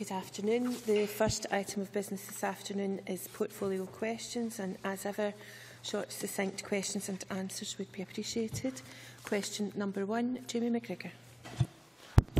Good afternoon. The first item of business this afternoon is portfolio questions and as ever short succinct questions and answers would be appreciated. Question number one, Jamie McGregor.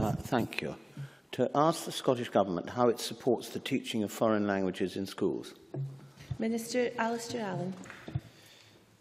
Uh, thank you. To ask the Scottish Government how it supports the teaching of foreign languages in schools. Minister Alistair Allen.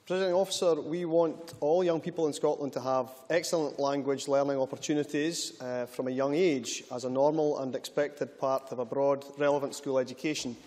President Officer, we want all young people in Scotland to have excellent language learning opportunities uh, from a young age as a normal and expected part of a broad, relevant school education.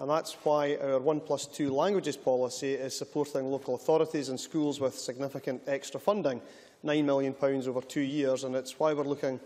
And that's why our 1 plus 2 languages policy is supporting local authorities and schools with significant extra funding, £9 million over two years, and it's why we're looking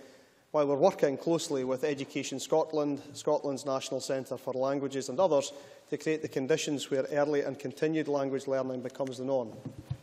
why we're working closely with Education Scotland, Scotland's National Centre for Languages and others to create the conditions where early and continued language learning becomes the norm.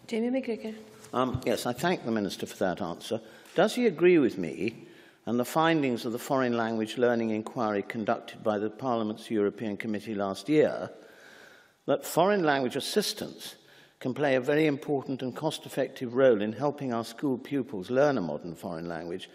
Jamie McGrigor. Um, yes, I thank the Minister for that answer. Does he agree with me and the findings of the Foreign Language Learning Inquiry conducted by the Parliament's European Committee last year that foreign language assistance can play a very important and cost-effective role in helping our school pupils learn a modern foreign language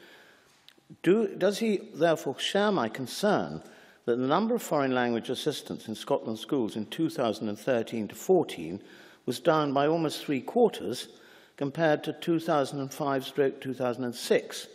Do, does he therefore share my concern that the number of foreign language assistants in Scotland schools in 2013 to 14 was down by almost three quarters compared to 2005-2006?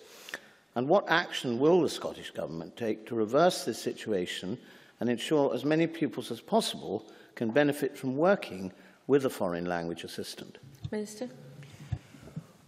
And what action will the Scottish Government take to reverse this situation and ensure as many pupils as possible can benefit from working with a foreign language assistant? Minister.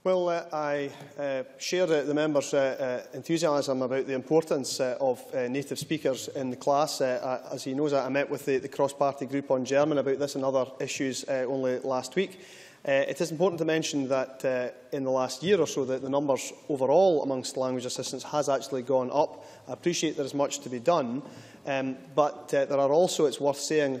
Well, uh, I uh, share uh, the members' uh, uh, enthusiasm about the importance uh, of native speakers in the class. As he knows, I met with the, the cross-party group on German about this and other issues only last week. It is important to mention that in the last year or so that the numbers overall amongst language assistants has actually gone up. I appreciate there is much to be done, Um, but uh, there are also, it's worth saying,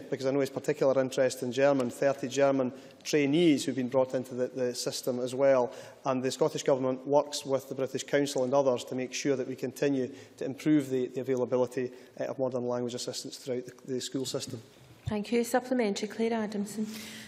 because I know his particular interest in German, 30 German trainees who've been brought into the, the system as well. And the Scottish Government works with the British Council and others to make sure that we continue to improve the, the availability uh, of modern language assistance throughout the, the school system. Thank you. Supplementary, Claire Adamson.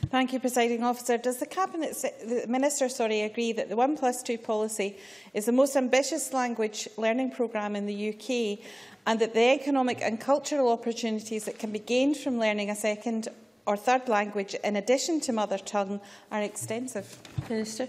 Thank you, Presiding Officer. Does the Cabinet the Minister sorry, agree that the 1 plus 2 policy is the most ambitious language learning programme in the UK and that the economic and cultural opportunities that can be gained from learning a second or third language in addition to mother tongue are extensive? Minister.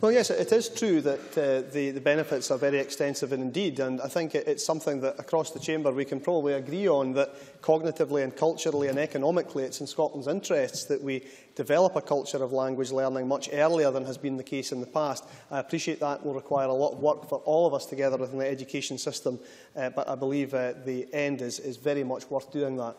Well, yes, it is true that uh, the, the benefits are very extensive and indeed, and I think it, it's something that across the Chamber we can probably agree on that cognitively and culturally and economically it's in Scotland's interests that we develop a culture of language learning much earlier than has been the case in the past. I appreciate that will require a lot of work for all of us together within the education system, uh, but I believe uh, the end is, is very much worth doing that.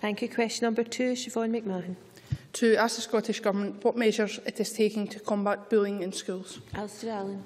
Thank you. Question number two, Siobhan McMahon. To ask the Scottish Government what measures it is taking to combat bullying in schools. Alasdair Allan.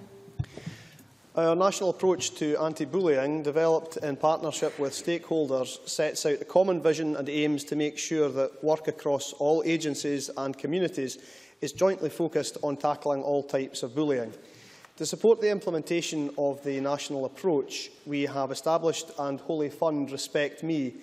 Our national approach to anti-bullying, developed in partnership with stakeholders, sets out a common vision and aims to make sure that work across all agencies and communities is jointly focused on tackling all types of bullying. To support the implementation of the national approach, we have established and wholly fund Respect Me,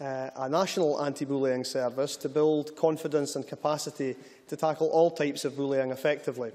uh, a national anti-bullying service to build confidence and capacity to tackle all types of bullying effectively.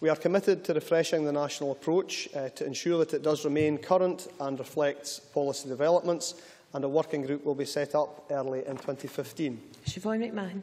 We are committed to refreshing the national approach uh, to ensure that it does remain current and reflects policy developments, and a working group will be set up early in 2015. Siobhan McMahon.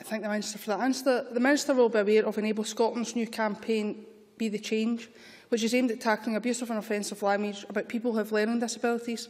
I thank the Minister for that answer. The Minister will be aware of Enable Scotland's new campaign, Be the Change, which is aimed at tackling abusive and offensive language about people who have learning disabilities.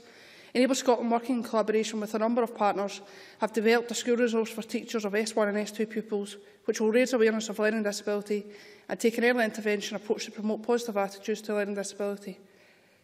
Enable Scotland, working in collaboration with a number of partners, have developed a school resource for teachers of S1 and S2 pupils, which will raise awareness of learning disability and take an early intervention approach to promote positive attitudes to learning disability.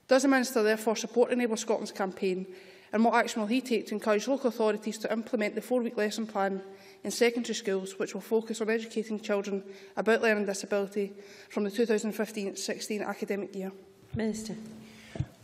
Does the Minister therefore support Enable Scotland's campaign and what action will he take to encourage local authorities to implement the four-week lesson plan in secondary schools which will focus on educating children about learning disability from the 2015-16 academic year? Minister.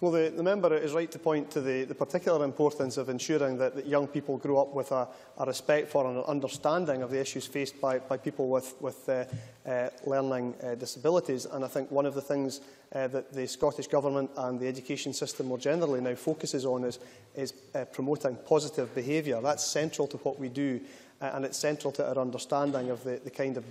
Well, the, the member is right to point to the, the particular importance of ensuring that, that young people grow up with a, a respect for and an understanding of the issues faced by, by people with, with uh, uh, learning uh, disabilities. And I think one of the things uh, that the Scottish Government and the education system more generally now focuses on is, is uh, promoting positive behaviour. That's central to what we do uh, and it's central to our understanding of the, the kind of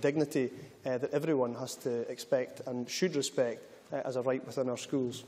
dignity uh, that everyone has to expect and should respect uh, as a right within our schools.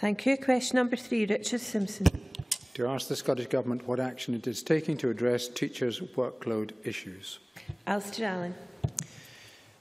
Thank you. Question number three, Richard Simpson. To ask the Scottish Government what action it is taking to address teachers' workload issues. Alistair Allen.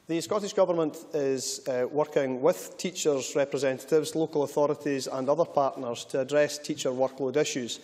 The Scottish Government is uh, working with teachers' representatives, local authorities and other partners to address teacher workload issues.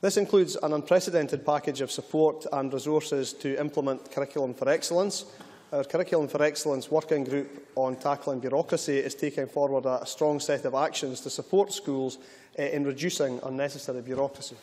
This includes an unprecedented package of support and resources to implement Curriculum for Excellence, Our Curriculum for Excellence working group on tackling bureaucracy is taking forward a, a strong set of actions to support schools uh, in reducing unnecessary bureaucracy.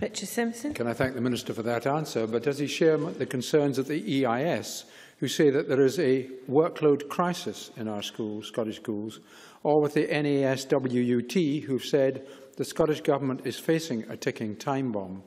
Richard Simpson. Can I thank the Minister for that answer, but does he share the concerns of the EIS, who say that there is a workload crisis in our schools, Scottish schools, or with the NASUWT, who have said the Scottish Government is facing a ticking time bomb.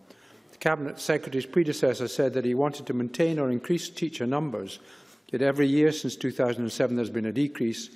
The Cabinet Secretary's predecessor said that he wanted to maintain or increase teacher numbers, yet every year since 2007 there's been a decrease.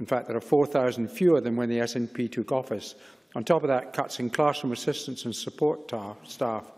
In fact, there are 4,000 fewer than when the SNP took office. On top of that, cuts in classroom assistants and support staff.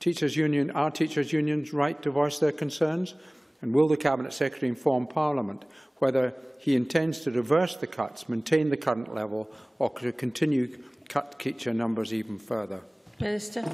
Teachers Union, are teachers' unions right to voice their concerns? And will the Cabinet Secretary inform Parliament whether he intends to reverse the cuts, maintain the current level, or to continue cut teacher numbers even further? Minister.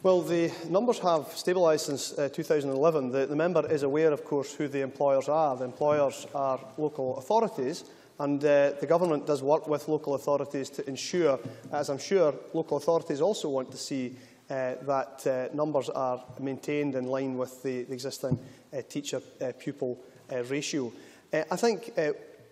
Well, the numbers have stabilised since uh, 2011. The, the member is aware, of course, who the employers are. The employers are local authorities, and uh, the government does work with local authorities to ensure, as I'm sure local authorities also want to see, uh, that uh, numbers are maintained in line with the, the existing uh, teacher-pupil uh, ratio. I think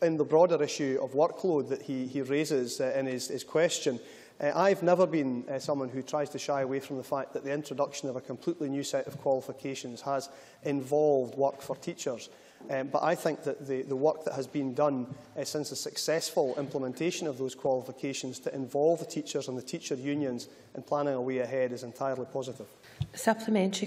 in the broader issue of workload that he, he raises in his, his question, uh, I've never been uh, someone who tries to shy away from the fact that the introduction of a completely new set of qualifications has involved work for teachers. Um, but I think that the, the work that has been done uh, since the successful implementation of those qualifications to involve the teachers and the teacher unions in planning a way ahead is entirely positive. Supplementary,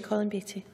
Colin Beattie.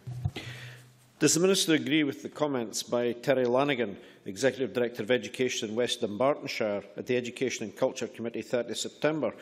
Does the Minister agree with the comments by Terry Lanagan, Executive Director of Education in West Dunbartonshire, at the Education and Culture Committee 30 September,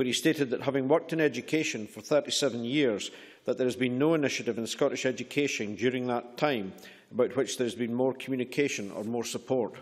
where he stated that having worked in education for 37 years, that there has been no initiative in Scottish education during that time about which there has been more communication or more support?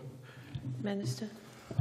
Minister.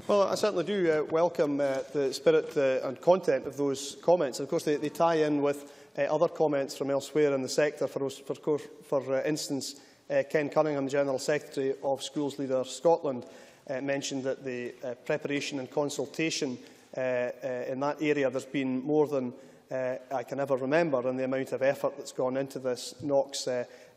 Well, I certainly do uh, welcome uh, the spirit uh, and content of those comments. Of course, they, they tie in with uh, other comments from elsewhere in the sector. For, for, for uh, instance, uh, Ken Cunningham, General Secretary of Schools Leader Scotland, uh, mentioned that the uh, preparation and consultation in that area, there's been more than uh, I can ever remember, and the amount of effort that's gone into this knocks uh,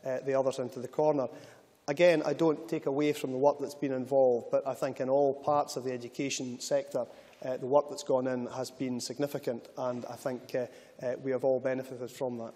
uh, the others into the corner. Again, I don't take away from the work that's been involved, but I think in all parts of the education sector, uh, the work that's gone in has been significant, and I think uh, uh, we have all benefited from that.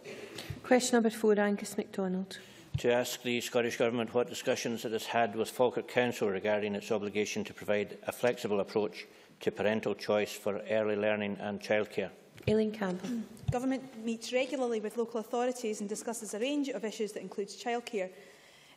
Question number four, Angus MacDonald. To ask the Scottish Government what discussions it has had with Falkirk Council regarding its obligation to provide a flexible approach to parental choice for early learning and childcare. Aileen Campbell. Hmm. Government meets regularly with local authorities and discusses a range of issues that includes childcare.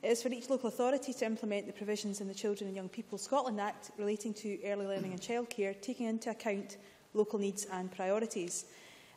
It is for each local authority to implement the provisions in the Children and Young People Scotland Act relating to early learning and childcare, taking into account local needs and priorities.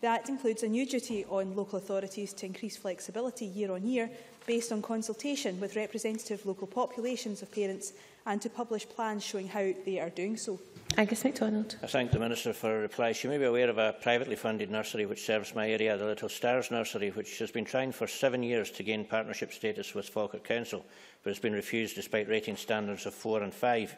The Act includes a new duty on local authorities to increase flexibility year on year based on consultation with representative local populations of parents and to publish plans showing how they are doing so. Angus MacDonald. I thank the Minister for a reply. She may be aware of a privately funded nursery which serves my area, the Little Stars Nursery, which has been trying for seven years to gain partnership status with Falkirk Council, but has been refused despite rating standards of four and five.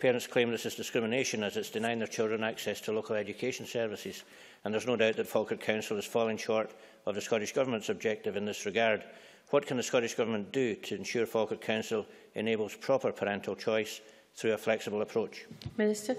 Parents claim this is discrimination as it's denying their children access to local education services, and there's no doubt that Falkirk Council is falling short of the Scottish Government's objective in this regard. What can the Scottish Government do to ensure Falkirk Council enables proper parental choice through a flexible approach. Minister.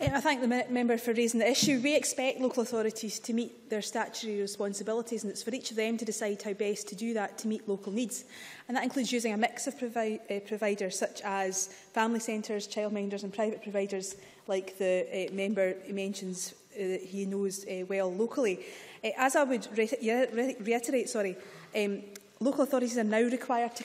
Eh, I thank the member for raising the issue. We expect local authorities to meet their statutory responsibilities and it's for each of them to decide how best to do that to meet local needs. And that includes using a mix of provi uh, providers such as family centres, childminders and private providers like the uh, member mentions uh, he knows uh, well locally. Uh, as I would re re reiterate, sorry, um, Local authorities are now required to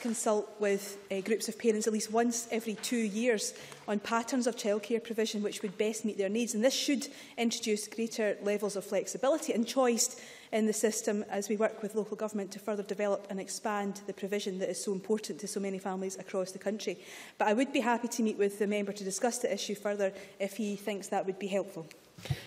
consult with uh, groups of parents at least once every two years on patterns of childcare provision which would best meet their needs. And this should introduce greater levels of flexibility and choice in the system as we work with local government to further develop and expand the provision that is so important to so many families across the country. But I would be happy to meet with the member to discuss the issue further if he thinks that would be helpful.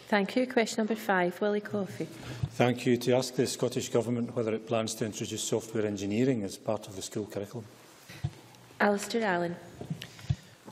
Thank you. Question number five, Willie Coffey. Thank you. To ask the Scottish Government whether it plans to introduce software engineering as part of the school curriculum. Alasdair Allan.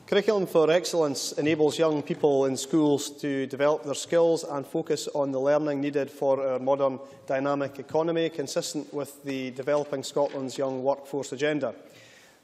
Curriculum for Excellence enables young people in schools to develop their skills and focus on the learning needed for our modern dynamic economy, consistent with the Developing Scotland's Young Workforce Agenda.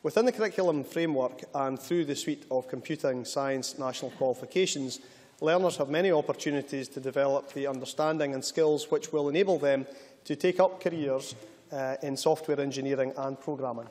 Within the curriculum framework and through the suite of computing science national qualifications, learners have many opportunities to develop the understanding and skills which will enable them to take up careers uh, in software engineering and programming.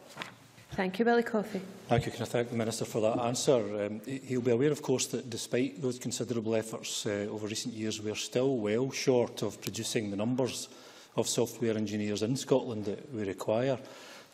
Thank you, Willie Coffey. Thank you. Can I thank the Minister for that answer? Um, he'll be aware, of course, that despite those considerable efforts uh, over recent years, we're still well short of producing the numbers of software engineers in Scotland that we require.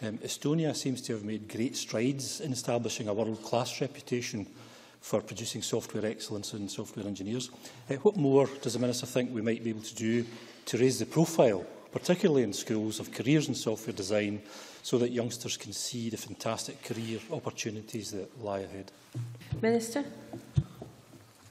Um, Estonia seems to have made great strides in establishing a world-class reputation for producing software excellence and software engineers. Uh, what more does the Minister think we might be able to do to raise the profile, particularly in schools, of careers in software design so that youngsters can see the fantastic career opportunities that lie ahead? Minister.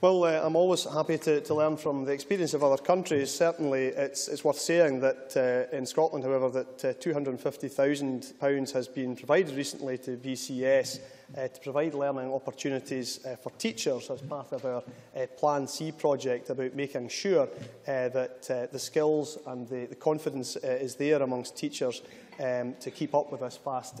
Well, uh, I'm always happy to, to learn from the experience of other countries. Certainly, it's, it's worth saying that uh, in Scotland, however, that uh, £250,000 has been provided recently to BCS uh, to provide learning opportunities uh, for teachers as part of our uh, Plan C project about making sure uh, that uh, the skills and the, the confidence uh, is there amongst teachers um, to keep up with this fast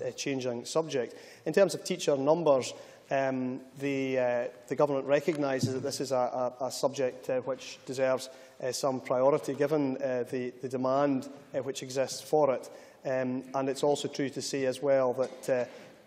uh, changing subject. In terms of teacher numbers, um, the, uh, the government recognises that this is a, a, a subject uh, which deserves uh, some priority given uh, the, the demand uh, which exists for it. Um, and it's also true to say as well that uh,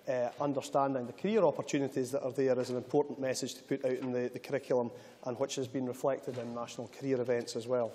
uh, understanding the career opportunities that are there is an important message to put out in the, the curriculum and which has been reflected in national career events as well.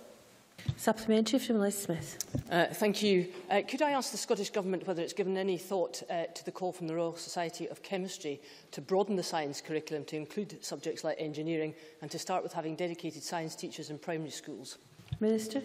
Supplementary from Liz Smith. Uh, thank you. Uh, could I ask the Scottish Government whether it's given any thought uh, to the call from the Royal Society of Chemistry to broaden the science curriculum to include subjects like engineering and to start with having dedicated science teachers in primary schools? Minister.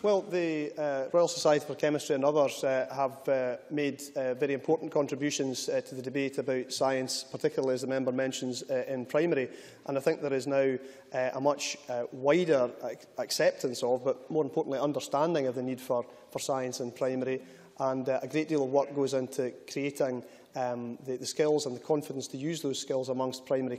Well, the uh, Royal Society for Chemistry and others uh, have uh, made uh, very important contributions uh, to the debate about science, particularly as the member mentions uh, in primary. And I think there is now uh, a much uh, wider ac acceptance of, but more importantly, understanding of the need for, for science in primary. And uh, a great deal of work goes into creating um, the, the skills and the confidence to use those skills amongst primary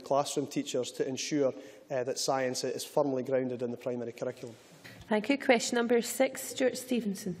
classroom teachers to ensure uh, that science is firmly grounded in the primary curriculum. Thank you. Question number six, Stuart Stevenson.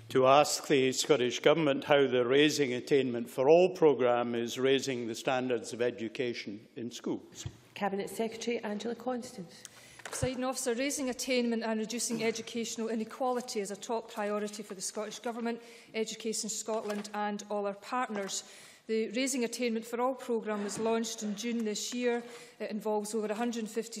To ask the Scottish Government how the Raising Attainment for All programme is raising the standards of education in schools. Cabinet Secretary Angela Constance. Presiding officer, raising attainment and reducing educational inequality is a top priority for the Scottish Government, Education Scotland and all our partners. The Raising Attainment for All programme was launched in June this year. It involves over 150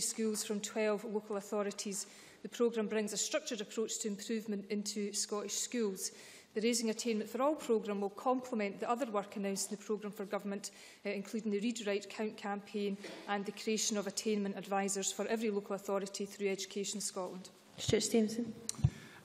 schools from 12 local authorities The programme brings a structured approach to improvement into Scottish schools. The Raising Attainment for All programme will complement the other work announced in the programme for government, uh, including the Read Write Count campaign and the creation of attainment advisors for every local authority through Education Scotland. Stewart Stevenson.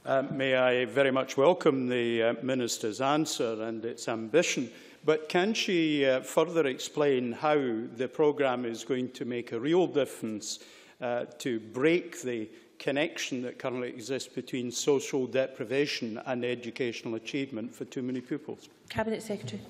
Uh, may I very much welcome the uh, Minister's answer and its ambition, but can she uh, further explain how the programme is going to make a real difference uh, to break the connection that currently exists between social deprivation and educational achievement for too many pupils? Cabinet Secretary.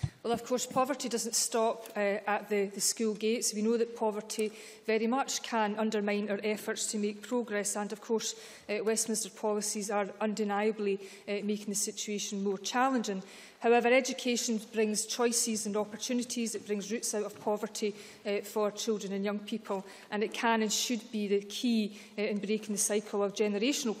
Well, of course, poverty doesn't stop uh, at the, the school gates. We know that poverty very much can undermine our efforts to make progress. And, of course, uh, Westminster policies are undeniably uh, making the situation more challenging. However, education brings choices and opportunities, it brings roots out of poverty uh, for children and young people, and it can and should be the key uh, in breaking the cycle of generational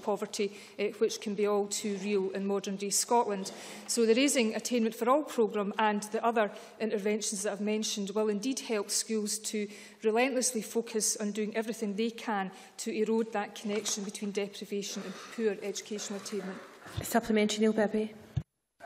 poverty, uh, which can be all too real in modern-day Scotland. So the Raising Attainment for All programme and the other interventions that I've mentioned will indeed help schools to relentlessly focus on doing everything they can to erode that connection between deprivation and poor educational attainment. Supplementary Neil Bibby.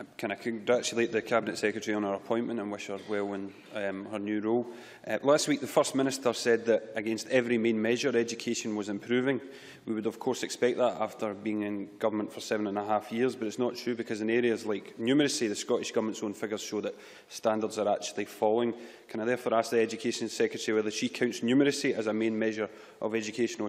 Um, can I congratulate the Cabinet Secretary on her appointment and wish her well in um, her new role? Uh, last week, the First Minister said that against every main measure, education was improving. We would, of course, expect that after being in government for seven and a half years, but it's not true because in areas like numeracy, the Scottish Government's own figures show that standards are actually falling. Can I therefore ask the Education Secretary whether she counts numeracy as a main measure of educational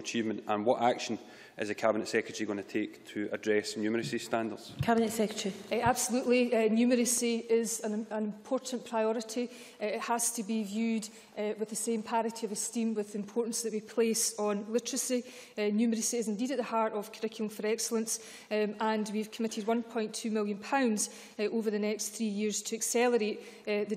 achievement and what action is the Cabinet Secretary going to take to address numeracy standards? Cabinet Secretary. Uh, absolutely. Uh, numeracy is an, an important priority. Uh, it has to be viewed uh, with the same parity of esteem with the importance that we place on literacy. Uh, numeracy is indeed at the heart of Curriculum for Excellence um, and we've committed £1.2 million pounds, uh, over the next three years to accelerate uh, the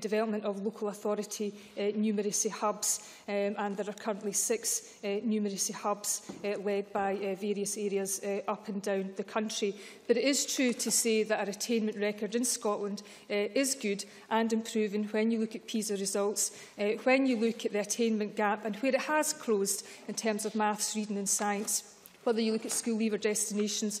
development of local authority uh, numeracy hubs um, and there are currently six uh, numeracy hubs uh, led by uh, various areas uh, up and down the country. But it is true to say that our attainment record in Scotland uh, is good and improving when you look at PISA results, uh, when you look at the attainment gap and where it has closed in terms of maths, reading and science whether you look at school leaver destinations,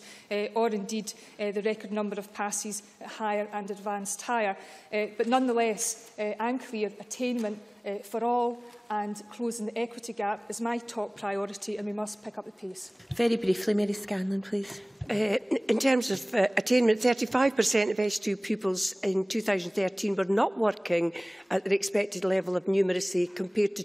uh, or indeed uh, the record number of passes at higher and advanced higher. Uh, but nonetheless, uh, I'm clear attainment uh, for all and closing the equity gap is my top priority and we must pick up the pace. Very briefly, Mary Scanlon, please. Uh, in terms of uh, attainment, 35% of S2 pupils in 2013 were not working at their expected level of numeracy compared to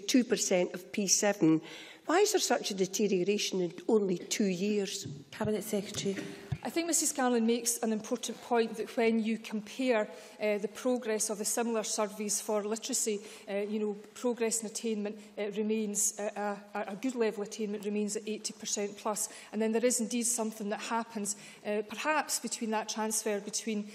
2% of P7 Why is there such a deterioration in only two years? Cabinet Secretary. I think Mrs Scanlon makes an important point that when you compare uh, the progress of the similar surveys for literacy, uh, you know, progress and attainment uh, remains, uh, a, a good level attainment remains at 80% plus. And then there is indeed something that happens, uh, perhaps between that transfer between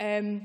um,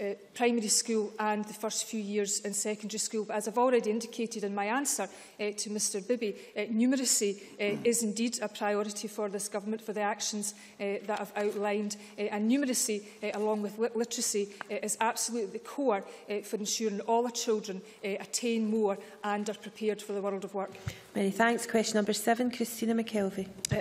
uh, primary school and the first few years in secondary school. But as I've already indicated in my answer uh, to Mr Bibby, uh, numeracy uh, is indeed a priority for this government for the actions uh, that I've outlined. Uh, and numeracy, uh, along with lit literacy, uh, is absolutely the core uh, for ensuring all our children uh, attain more and are prepared for the world of work. Many thanks. Question number seven, Christina McKelvie. Uh,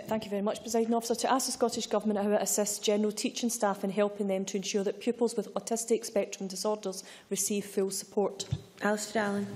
thank you very much, President Officer. To ask the Scottish Government how it assists general teaching staff in helping them to ensure that pupils with autistic spectrum disorders receive full support. Alasdair Allan.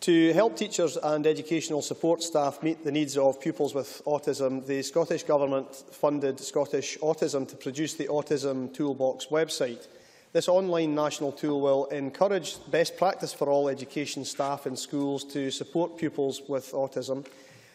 To help teachers and educational support staff meet the needs of pupils with autism, the Scottish Government funded Scottish Autism to produce the Autism Toolbox website. This online national tool will encourage best practice for all education staff in schools to support pupils with autism.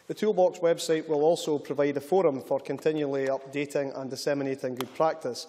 The Toolbox website will also provide a forum for continually updating and disseminating good practice.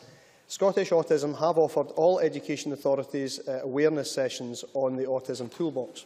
Scottish Autism have offered all education authorities uh, awareness sessions on the Autism Toolbox.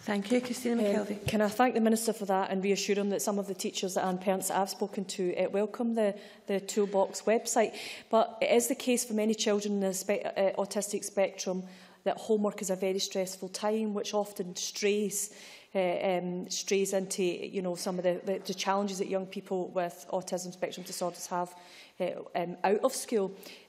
Thank you, Christina um, McKelvey. Um, can I thank the Minister for that and reassure him that some of the teachers and parents that I've spoken to uh, welcome the, the Toolbox website. But it is the case for many children in the spe uh, autistic spectrum that homework is a very stressful time, which often strays uh, um, strays into you know some of the, the, the challenges that young people with autism spectrum disorders have uh, um, out of school.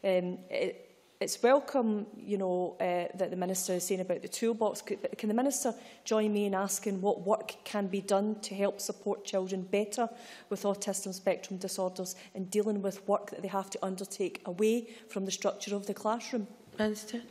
Um, it, It's welcome, you know, uh, that the Minister is saying about the toolbox, but can the Minister join me in asking what work can be done to help support children better with autism spectrum disorders and dealing with work that they have to undertake away from the structure of the classroom? Minister.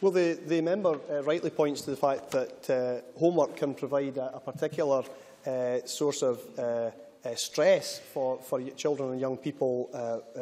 Well, the, the member uh, rightly points to the fact that uh, homework can provide a, a particular uh, source of uh, uh, stress for, for children and young people uh,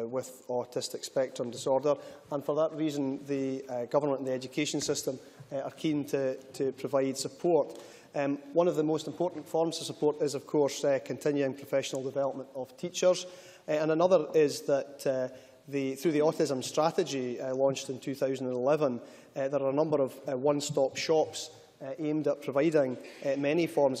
uh, with autistic spectrum disorder. And for that reason, the uh, government and the education system uh, are keen to, to provide support. Um, one of the most important forms of support is, of course, uh, continuing professional development of teachers. Uh, and another is that uh, the, through the autism strategy uh, launched in 2011, uh, there are a number of uh, one-stop shops uh, aimed at providing uh, many forms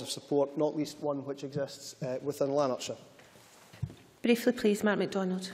of support, not least one which exists uh, within Lanarkshire. Briefly, please, Mark MacDonald.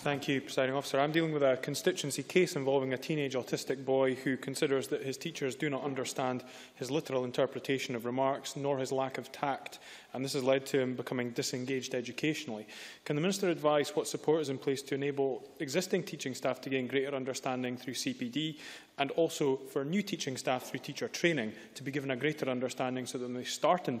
Thank you, Presiding Officer. I'm dealing with a constituency case involving a teenage autistic boy who considers that his teachers do not understand his literal interpretation of remarks nor his lack of tact, and this has led to him becoming disengaged educationally. Can the Minister advise what support is in place to enable existing teaching staff to gain greater understanding through CPD and also for new teaching staff through teacher training to be given a greater understanding so that when they start in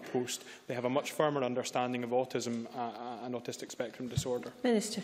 post, they have a much firmer understanding of autism uh, and autistic spectrum disorder? Minister.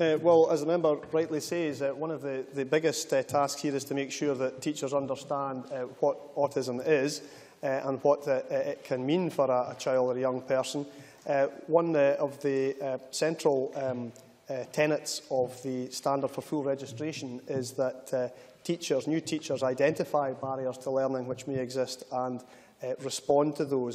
Uh, well, as the member rightly says, uh, one of the, the biggest uh, tasks here is to make sure that teachers understand uh, what autism is uh, and what uh, uh, it can mean for a, a child or a young person. Uh, one uh, of the uh, central um, uh, tenets of the standard for full registration is that uh, teachers, new teachers identify barriers to learning which may exist and uh, respond to those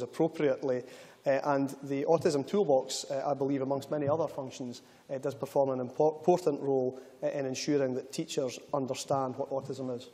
appropriately. Uh, and the Autism Toolbox, uh, I believe, amongst many other functions, uh, does perform an important role uh, in ensuring that teachers understand what autism is.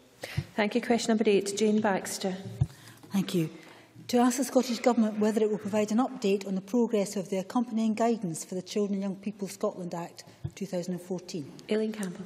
Thank you. Question number eight, Jane Baxter. Thank you. To ask the Scottish Government whether it will provide an update on the progress of the accompanying guidance for the Children and Young People Scotland Act 2014. Aileen Campbell.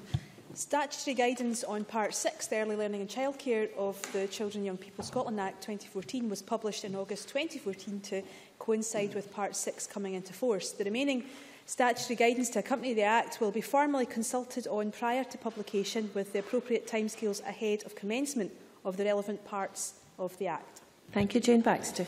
Statutory guidance on Part 6, the Early Learning and Childcare of the Children and Young People Scotland Act 2014, was published in August 2014 to coincide with Part 6 coming into force. The remaining statutory guidance to accompany the Act will be formally consulted on prior to publication with the appropriate timescales ahead of commencement of the relevant parts of the Act. Thank you, Jayne Baxter.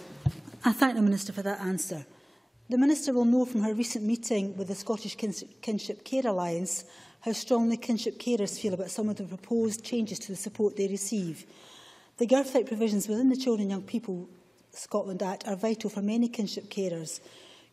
I thank the Minister for that answer. The Minister will know from her recent meeting with the Scottish Kinship Care Alliance how strongly kinship carers feel about some of the proposed changes to the support they receive. The GIRFEC provisions within the Children and Young People Scotland Act are vital for many kinship carers.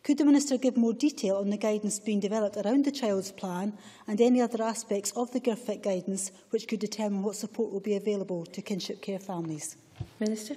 Could the Minister give more detail on the guidance being developed around the child's plan and any other aspects of the GIRFIT guidance which could determine what support will be available to kinship care families? Minister.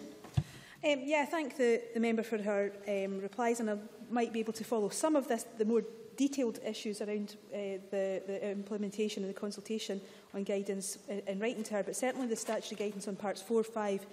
Um, yeah, I thank the, the member for her um, replies and I might be able to follow some of this, the more detailed issues around uh, the, the implementation and the consultation on guidance in, in writing to her, but certainly the statutory guidance on parts 4, 5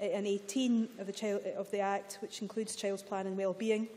and 18 of the, child, uh, of the Act, which includes child's plan and well-being,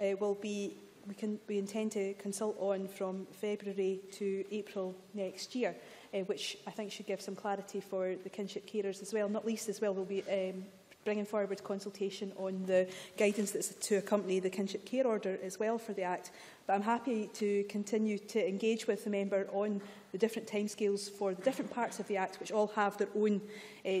uh, will be we, can, we intend to consult on from February to April next year, uh, which I think should give some clarity for the kinship carers as well. Not least as well, we'll be um, bringing forward consultation on the guidance that's to accompany the kinship care order as well for the Act. But I'm happy to continue to engage with the member on the different timescales for the different parts of the Act, which all have their own uh,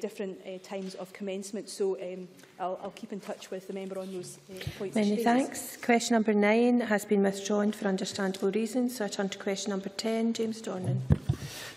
different uh, times of commencement. So um, I'll, I'll keep in touch with the member on those uh, points. Many thanks. Question number nine has been withdrawn for understandable reasons. So I turn to question number 10, James Dornan.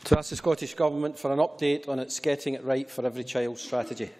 To ask the Scottish Government for an update on its Getting It Right for Every Child strategy.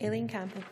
Aileen Campbell.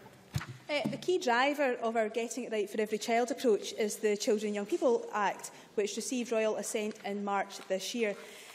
Uh, the key driver of our Getting It Right for Every Child approach is the Children and Young People Act, which received royal assent in March this year.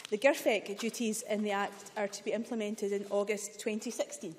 The GIRFEC duties in the Act are to be implemented in August 2016.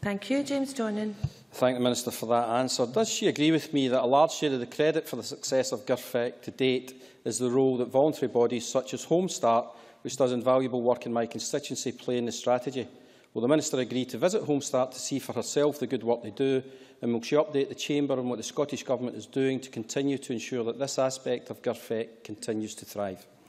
Thank you. James Dornan. Thank the Minister for that answer. Does she agree with me that a large share of the credit for the success of GIRFEC to date is the role that voluntary bodies such as Home Start, which does invaluable work in my constituency, play in the strategy? Will the Minister agree to visit Homestart to see for herself the good work they do? And will she update the Chamber on what the Scottish Government is doing to continue to ensure that this aspect of GIRFEC continues to thrive?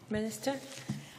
Minister.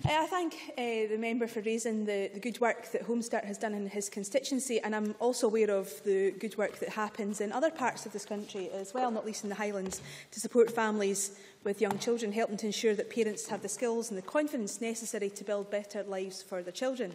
I thank uh, the member for raising the, the good work that Homestart has done in his constituency and I'm also aware of the good work that happens in other parts of this country as well, not least in the Highlands, to support families with young children, helping to ensure that parents have the skills and the confidence necessary to build better lives for their children.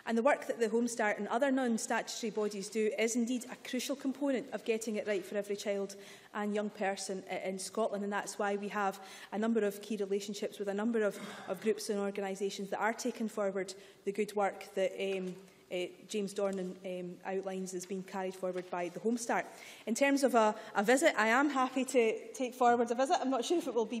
And the work that the Home Start and other non-statutory bodies do is indeed a crucial component of getting it right for every child and young person in Scotland. And that's why we have a number of key relationships with a number of, of groups and organisations that are taking forward the good work that um, uh, James Dornan um, outlines is being carried forward by the Home Start. In terms of a, a visit, I am happy to take forward a visit. I'm not sure if it will be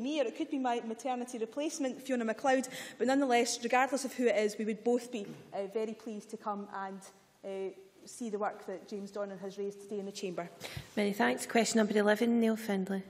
me or it could be my maternity replacement, Fiona MacLeod, but nonetheless, regardless of who it is, we would both be uh, very pleased to come and uh, see the work that James Dornan has raised today in the Chamber. Many thanks. Question number 11, Neil Findlay.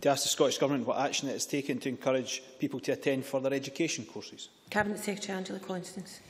To ask the Scottish Government what action it has taken to encourage people to attend further education courses. Cabinet Secretary Angela Constance.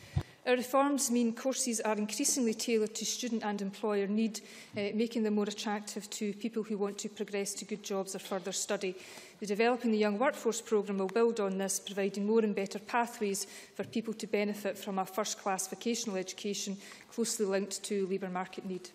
Our reforms mean courses are increasingly tailored to student and employer need, uh, making them more attractive to people who want to progress to good jobs or further study. The Developing the Young Workforce programme will build on this, providing more and better pathways for people to benefit from a first-class vocational education closely linked to labour market need.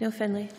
Neil Findlay.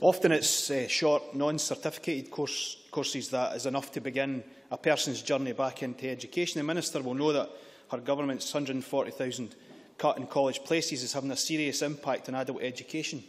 Often it's uh, short, non-certificated course, courses that is enough to begin a person's journey back into education. The Minister will know that her government's 140,000 cut in college places is having a serious impact on adult education.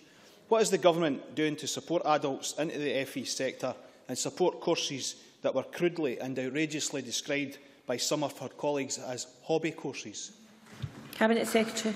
What is the Government doing to support adults into the FE sector and support courses that were crudely and outrageously described by some of her colleagues as hobby courses? Cabinet Secretary.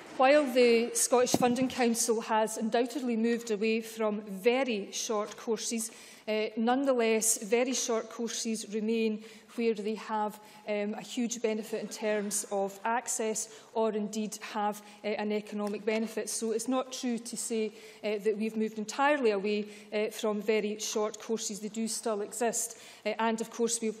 While the Scottish Funding Council has undoubtedly moved away from very short courses, uh, nonetheless, very short courses remain where they have um, a huge benefit in terms of access or indeed have uh, an economic benefit. So it's not true to say uh, that we've moved entirely away uh, from very short courses. They do still exist. Uh, and of course, we've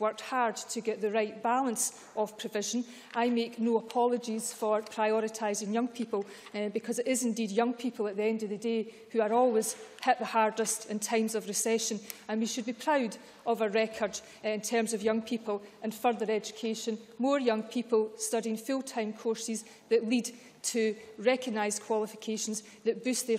worked hard to get the right balance of provision. I make no apologies for prioritising young people uh, because it is indeed young people at the end of the day who are always hit the hardest in times of recession and we should be proud of our record uh, in terms of young people and further education, more young people studying full-time courses that lead to recognised qualifications that boost their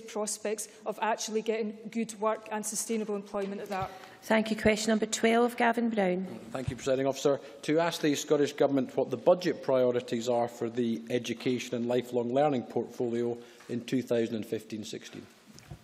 prospects of actually getting good work and sustainable employment at that. Thank you. Question number 12, Gavin Brown. Thank you, Presiding Officer. To ask the Scottish Government what the budget priorities are for the education and lifelong learning portfolio in 2015-16.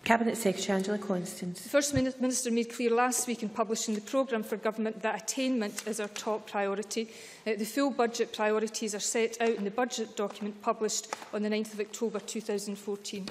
Cabinet Secretary Angela Constance. The First Minister made clear last week in publishing the programme for government that attainment is our top priority. Uh, the full budget priorities are set out in the budget document published on the 9th of October 2014.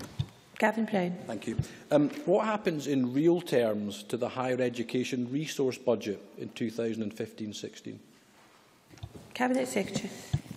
Gavin Brown. Thank you. Um, what happens in real terms to the higher education resource budget in 2015-16? Cabinet Secretary.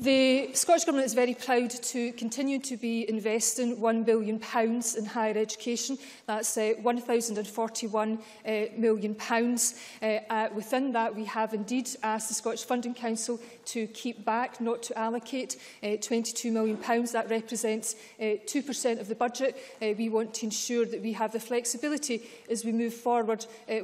The Scottish Government is very proud to continue to be investing £1 billion in higher education. That's uh, £1,041 uh, million. Pounds. Uh, uh, within that, we have indeed asked the Scottish Funding Council to keep back, not to allocate uh, £22 million. Pounds. That represents uh, 2% of the budget. Uh, we want to ensure that we have the flexibility as we move forward uh,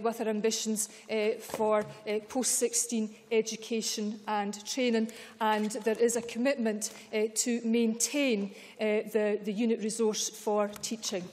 with our ambitions uh, for uh, post-16 education and training. And there is a commitment uh, to maintain uh, the, the unit resource for teaching.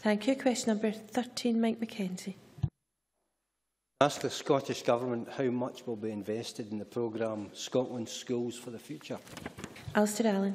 Thank you. Question number 13, Mike MacKenzie. Ask the Scottish Government how much will be invested in the programme Scotland Schools for the Future. Alasdair Allan.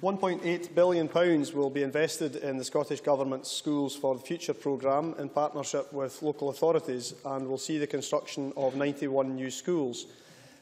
£1.8 billion pounds will be invested in the Scottish Government's Schools for the Future programme in partnership with local authorities and will see the construction of 91 new schools.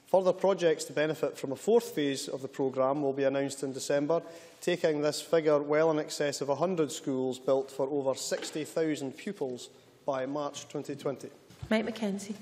Further projects to benefit from a fourth phase of the programme will be announced in December, taking this figure well in excess of 100 schools built for over 60,000 pupils by March 2020. Mike McKenzie.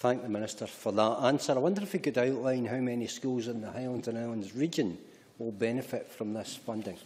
Thank the Minister for that answer. I wonder if he could outline how many schools in the Highlands and Islands region will benefit from this funding.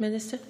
Minister.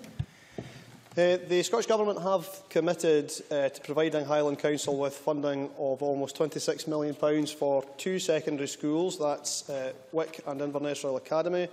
Uh, the Scottish Government have committed uh, to providing Highland Council with funding of almost £26 million for two secondary schools, that's uh, Wick and Inverness Royal Academy,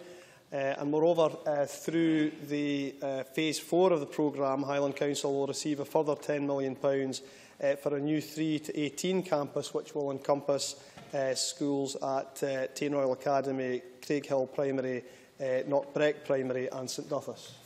uh, and moreover, uh, through the uh, phase four of the programme, Highland Council will receive a further £10 million uh, for a new 3 to 18 campus, which will encompass uh, schools at uh, Tain Royal Academy, Craighill Primary, uh, Knockbreck Primary and St Duffus.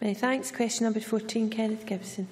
Many thanks. Question number 14, Kenneth Gibson.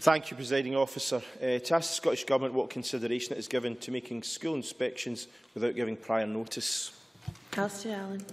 Thank you, Presiding Officer. Uh, to ask the Scottish Government what consideration it is given to making school inspections without giving prior notice. Alistair Allen.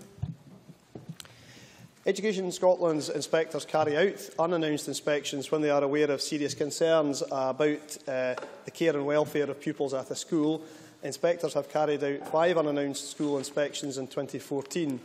Education Scotland's inspectors carry out unannounced inspections when they are aware of serious concerns about uh, the care and welfare of pupils at a school. Inspectors have carried out five unannounced school inspections in 2014.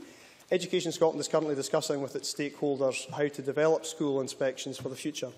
Education Scotland is currently discussing with its stakeholders how to develop school inspections for the future.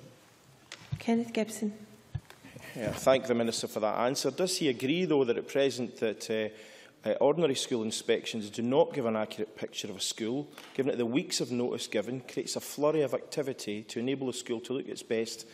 Kenneth Gibson. Yeah, thank the Minister for that answer. Does he agree, though, that at present that uh, uh, ordinary school inspections do not give an accurate picture of a school, given that the weeks of notice given creates a flurry of activity to enable the school to look its best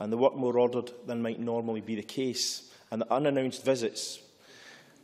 and the work more ordered than might normally be the case, and the unannounced visits,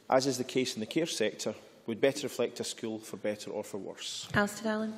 as is the case in the care sector, would better reflect a school for better or for worse? Alasdair Allan.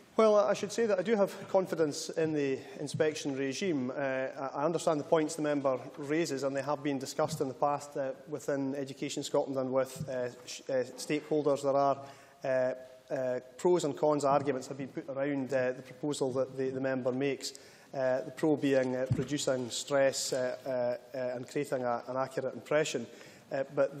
Well, I should say that I do have confidence in the inspection regime. Uh, I understand the points the member raises and they have been discussed in the past uh, within Education Scotland and with uh, uh, stakeholders. There are uh, uh, pros and cons arguments have been put around uh, the proposal that the, the member makes. Uh, the pro being uh, reducing stress uh, uh, uh, and creating a, an accurate impression, Uh, but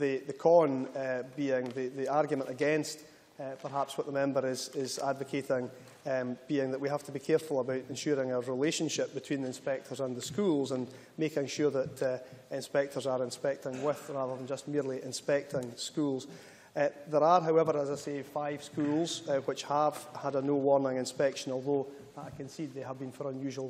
the, the con uh, being the, the argument against uh, perhaps what the member is, is advocating um, being that we have to be careful about ensuring a relationship between the inspectors and the schools and making sure that uh, inspectors are inspecting with rather than just merely inspecting schools. Uh, there are, however, as I say, five schools uh, which have had a no warning inspection, although I concede they have been for unusual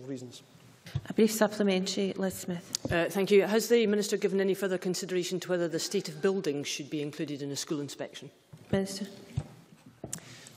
reasons. A brief supplementary, Liz Smith. Uh, thank you. Has the Minister given any further consideration to whether the state of buildings should be included in a school inspection? Minister.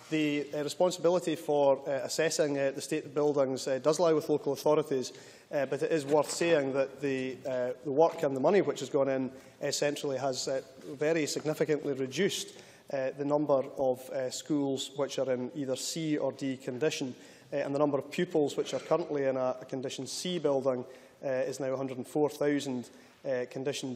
The uh, responsibility for uh, assessing uh, the state of buildings uh, does lie with local authorities, uh, but it is worth saying that the, uh, the work and the money which has gone in essentially has uh, very significantly reduced uh, the number of uh, schools which are in either C or D condition, uh, and the number of pupils which are currently in a, a Condition C building uh, is now 104,000, uh, Condition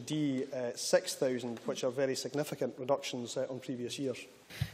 D uh, 6,000, which are very significant reductions uh, on previous years.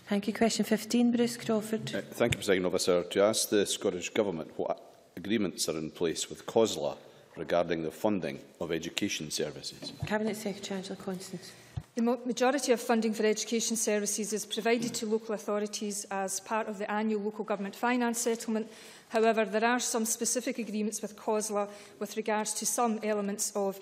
Thank you. Question 15, Bruce Crawford. Uh, thank you, President Officer. To ask the Scottish Government what agreements are in place with COSLA regarding the funding of education services. Cabinet Secretary Angela Constance. The majority of funding for education services is provided to local authorities as part of the annual local government finance settlement. However, there are some specific agreements with COSLA with regards to some elements of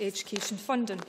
education funding.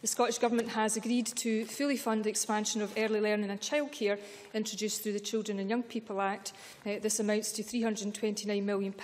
The Scottish Government has agreed to fully fund the expansion of early learning and childcare introduced through the Children and Young People Act. Uh, this amounts to £329 million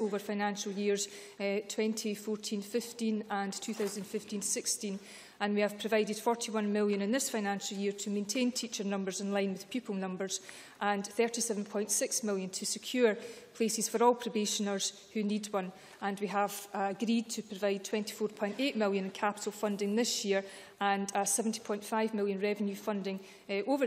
over financial years uh, 2014-15 and 2015-16 and we have provided 41 million in this financial year to maintain teacher numbers in line with pupil numbers and 37.6 million to secure places for all probationers who need one and we have uh, agreed to provide 24.8 million in capital funding this year and uh, 70.5 million revenue funding uh, over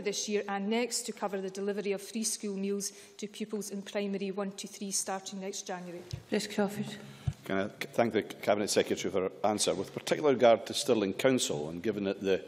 this year and next to cover the delivery of free school meals to pupils in primary 1 to 3 starting next January. Bruce Crawford. Can I thank the Cabinet Secretary for her answer. With particular regard to Stirling Council and given that the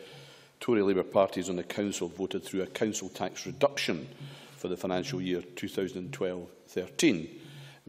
Tory Labour parties on the Council voted through a council tax reduction for the financial year 2012-13,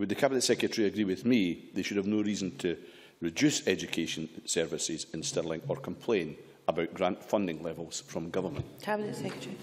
Would the Cabinet Secretary agree with me they should have no reason to reduce education services in Stirling or complain about grant funding levels from government? Cabinet Secretary.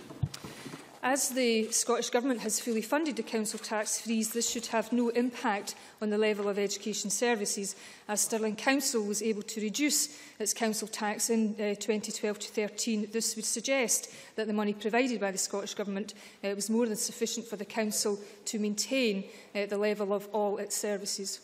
As the Scottish Government has fully funded the council tax freeze, this should have no impact on the level of education services, as Stirling Council was able to reduce its council tax in uh, 2012 to 13. This would suggest that the money provided by the Scottish Government uh, was more than sufficient for the council to maintain uh, the level of all its services.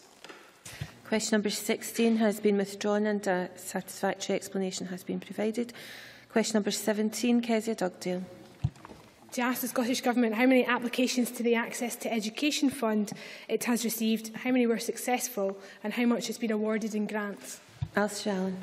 Question number 16 has been withdrawn and a satisfactory explanation has been provided. Question number 17, Kezia Dugdale. To ask the Scottish Government how many applications to the Access to Education Fund it has received, how many were successful and how much has been awarded in grants. Alasdair Allan.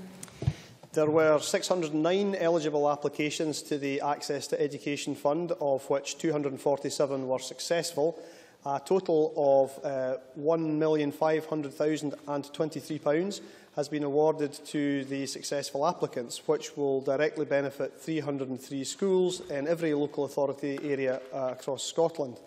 There were 609 eligible applications to the Access to Education Fund, of which 247 were successful. A total of uh, £1,500,023 has been awarded to the successful applicants, which will directly benefit 303 schools in every local authority area uh, across Scotland.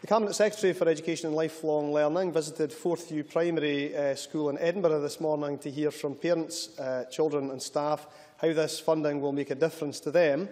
The Cabinet Secretary for Education and Lifelong Learning visited Forth U Primary uh, School in Edinburgh this morning to hear from parents, uh, children and staff how this funding will make a difference to them.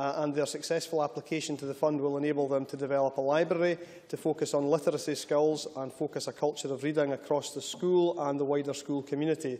Uh, and their successful application to the fund will enable them to develop a library, to focus on literacy skills and focus a culture of reading across the school and the wider school community.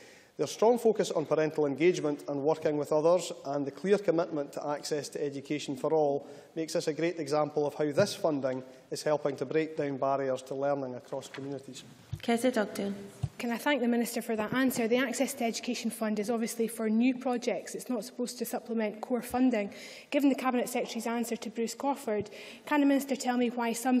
Their strong focus on parental engagement and working with others and the clear commitment to access to education for all makes this a great example of how this funding is helping to break down barriers to learning across communities. Kezia Dugdale. Can I thank the Minister for that answer? The Access to Education Fund is obviously for new projects. It's not supposed to supplement core funding. Given the Cabinet Secretary's answer to Bruce Crawford, can the Minister tell me why some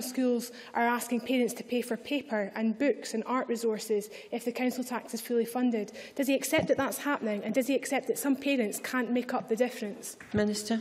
schools are asking parents to pay for paper and books and art resources if the council tax is fully funded? Does he accept that that's happening and does he accept that some parents can't make up the difference? Minister.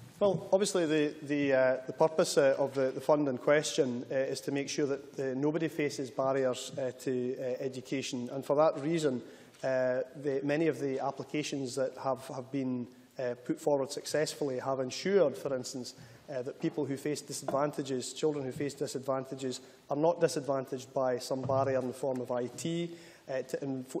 Well, obviously the, the, uh, the purpose uh, of the, the fund in question uh, is to make sure that uh, nobody faces barriers uh, to uh, education. And for that reason uh, the, many of the applications that have, have been uh, put forward successfully have ensured, for instance, uh, that people who face disadvantages, children who face disadvantages, are not disadvantaged by some barrier in the form of IT, uh, to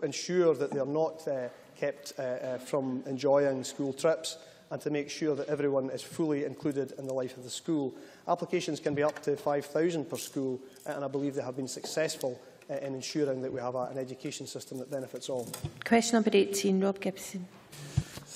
ensure that they are not uh, kept uh, uh, from enjoying school trips, and to make sure that everyone is fully included in the life of the school. Applications can be up to 5,000 per school, uh, and I believe they have been successful uh, in ensuring that we have a, an education system that benefits all. Question number 18, Rob Gibson.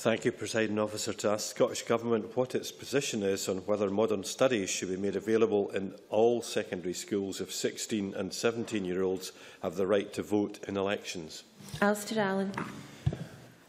Thank you, Presiding Officer, to ask Scottish Government what its position is on whether modern studies should be made available in all secondary schools if 16 and 17-year-olds have the right to vote in elections. Alistair Allen.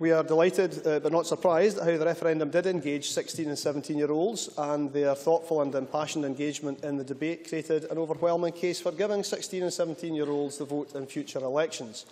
We are delighted uh, but not surprised at how the referendum did engage 16 and 17 year olds and their thoughtful and impassioned engagement in the debate created an overwhelming case for giving 16 and 17 year olds the vote in future elections.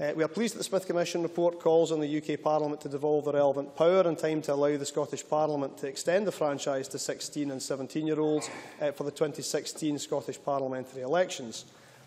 Uh, we are pleased that the Smith Commission report calls on the UK Parliament to devolve the relevant power in time to allow the Scottish Parliament to extend the franchise to 16 and 17 year olds uh, for the 2016 Scottish parliamentary elections.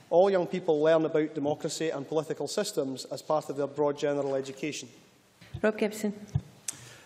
All young people learn about democracy and political systems as part of their broad general education. Rob Gibson.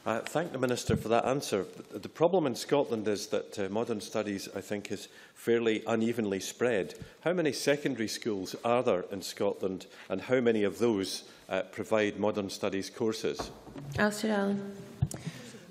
I thank the Minister for that answer. The problem in Scotland is that uh, modern studies, I think, is fairly unevenly spread. How many secondary schools are there in Scotland and how many of those uh, provide modern studies courses? Alasdair Allan.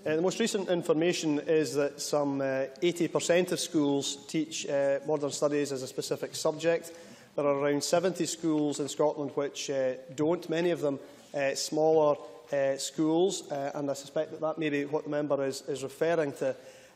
Uh, the most recent information is that some 80% uh, of schools teach uh, modern studies as a specific subject. There are around 70 schools in Scotland which uh, don't, many of them uh, smaller uh, schools, uh, and I suspect that that may be what the member is, is referring to.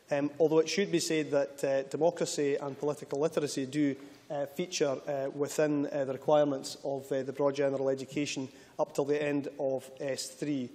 Um, although it should be said that uh, democracy and political literacy do uh, feature uh, within uh, the requirements of uh, the broad general education up till the end of S3.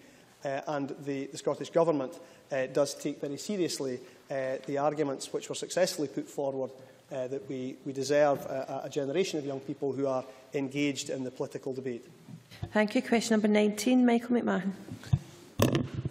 Uh, and the, the Scottish Government uh, does take very seriously uh, the arguments which were successfully put forward uh, that we, we deserve a, a generation of young people who are engaged in the political debate. Thank you. Question number 19, Michael McMahon.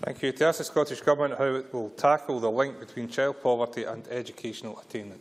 Thank you. To ask the Scottish Government how it will tackle the link between child poverty and educational attainment.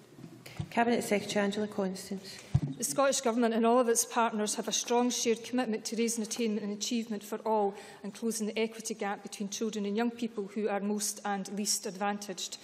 Cabinet Secretary Angela Constance. The Scottish Government and all of its partners have a strong shared commitment to raising attainment and achievement for all and closing the equity gap between children and young people who are most and least advantaged.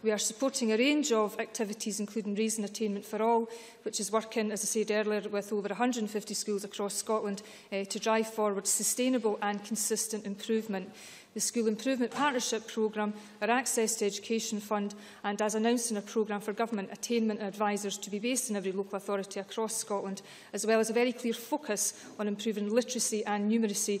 We are supporting a range of activities, including Raising Attainment for All, which is working, as I said earlier, with over 150 schools across Scotland uh, to drive forward sustainable and consistent improvement. The School Improvement Partnership Programme, our Access to Education Fund and, as announced in a programme for government attainment advisors to be based in every local authority across Scotland, as well as a very clear focus on improving literacy and numeracy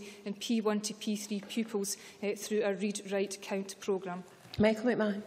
in P1 to P3 pupils uh, through our Read, Write, Count programme. Michael McMahon.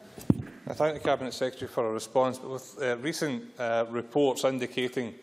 I thank the Cabinet Secretary for a response, but with uh, recent uh, reports indicating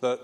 that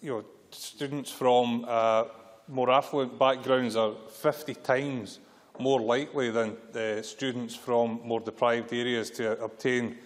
you know, students from uh, more affluent backgrounds are 50 times more likely than uh, students from more deprived areas to obtain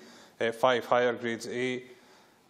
uh, five higher grades A.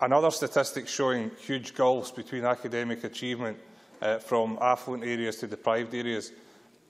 And other statistics showing huge gulfs between academic achievement uh, from affluent areas to deprived areas.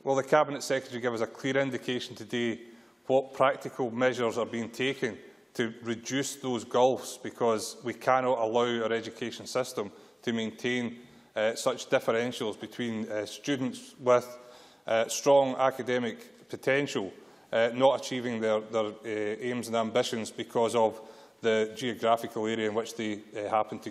Will the Cabinet Secretary give us a clear indication today what practical measures are being taken to reduce those gulfs because we cannot allow our education system to maintain uh, such differentials between uh, students with uh, strong academic potential uh, not achieving their, their uh, aims and ambitions because of the geographical area in which they uh, happen to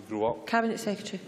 grow up. Cabinet Secretary.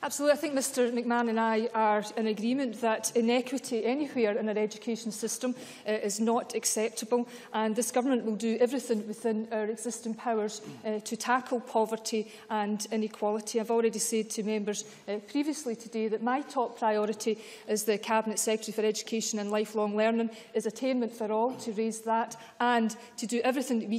Absolutely. I think Mr McMahon and I are in agreement that inequity anywhere in our education system uh, is not acceptable and this government will do everything within our existing powers uh, to tackle poverty and inequality. I've already said to members uh, previously today that my top priority as the Cabinet Secretary for Education and Lifelong Learning is attainment for all to raise that and to do everything that we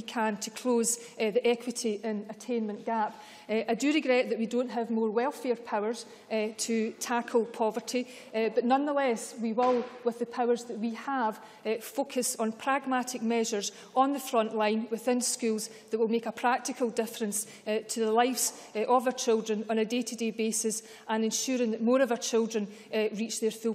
can to close uh, the equity and attainment gap. Uh, I do regret that we don't have more welfare powers uh, to tackle poverty, uh, but nonetheless, we will, with the powers that we have, uh, focus on pragmatic measures on the front line within schools that will make a practical difference uh, to the lives uh, of our children on a day-to-day -day basis and ensuring that more of our children uh, reach their full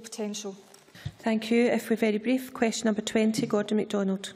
potential. Thank you. If we're very brief, question number 20, Gordon MacDonald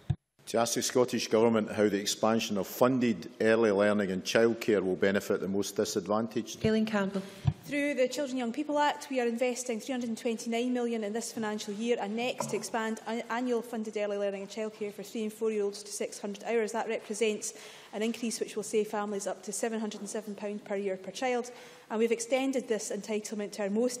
to ask the Scottish Government how the expansion of funded early learning and childcare will benefit the most disadvantaged. Aileen Campbell. Through the Children and Young People Act, we are investing £329 million in this financial year and next to expand annual funded early learning and childcare for three and four-year-olds to 600 hours. That represents an increase which will save families up to £707 per year per child And we've extended this entitlement to our most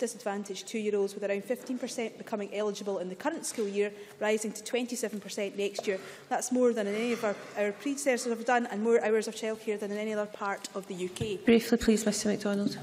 disadvantaged two-year-olds, with around 15% becoming eligible in the current school year, rising to 27% next year. That's more than any of our, our predecessors have done and more hours of childcare than in any other part of the UK. Briefly, please, Mr MacDonald.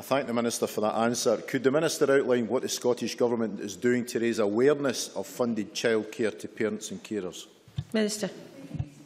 I thank the Minister for that answer. Could the Minister outline what the Scottish Government is doing to raise awareness of funded childcare to parents and carers? Minister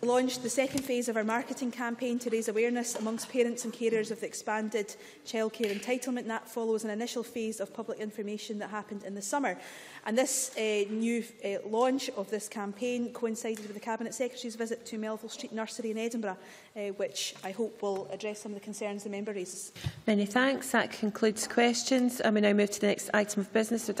launched the second phase of our marketing campaign to raise awareness amongst parents and carers of the expanded childcare entitlement. That follows an initial phase of public information that happened in the summer. And this uh, new uh, launch of this campaign coincided with the Cabinet Secretary's visit to Melville Street Nursery in Edinburgh, uh, which I hope will address some of the concerns the member raises. Many thanks. That concludes questions. I may now move to the next item of business. I'd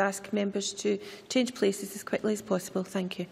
ask members to change places as quickly as possible. Thank you.